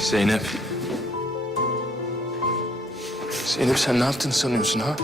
Zeynep. Zeynep sen ne yaptığını sanıyorsun ha?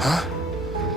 Ha?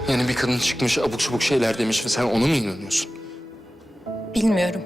Yani bir kadın çıkmış abuk sabuk şeyler demiş ve sen ona mı inanıyorsun? Bilmiyorum.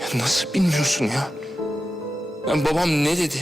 Ya nasıl bilmiyorsun ya? Yani babam ne dedi?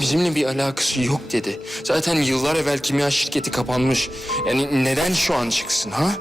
Bizimle bir alakası yok dedi. Zaten yıllar evvel kimya şirketi kapanmış. Yani neden şu an çıksın ha?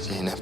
Zeynep.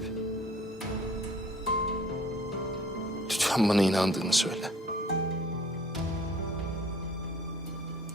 Lütfen bana inandığını söyle.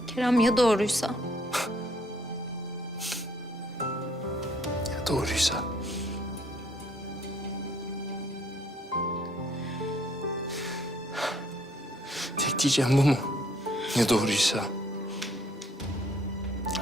Kerem ya doğruysa? Ya doğruysa. Tek diyeceğim bu mu? Ya doğruysa?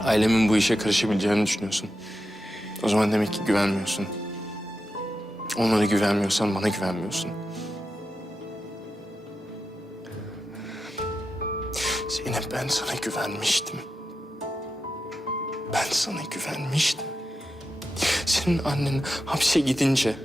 Ailemin bu işe karışabileceğini düşünüyorsun. O zaman demek ki güvenmiyorsun. Onlara güvenmiyorsan bana güvenmiyorsun. Zeynep ben sana güvenmiştim. Ben sana güvenmiştim. Senin annen hapse gidince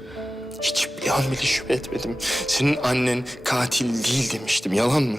hiçbir an bile şüphe etmedim. Senin annen katil değil demiştim. Yalan mı?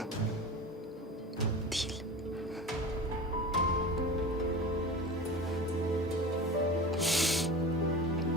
Değil.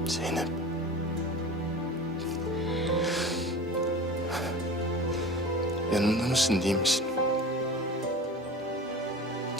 Zeynep. Yanında mısın değil misin?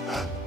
Huh?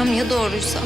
Kerem ya doğruysa?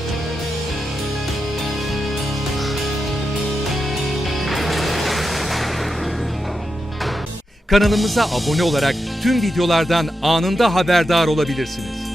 Kanalımıza abone olarak tüm videolardan anında haberdar olabilirsiniz.